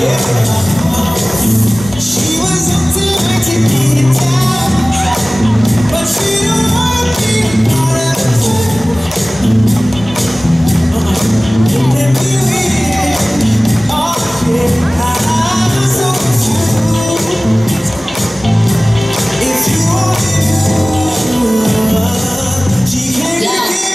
Yeah.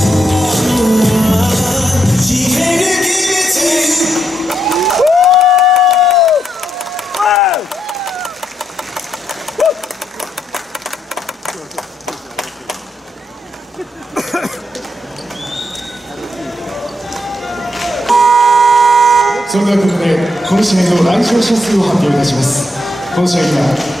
それではここでこの試合の来場者数を発表いたします。この試合には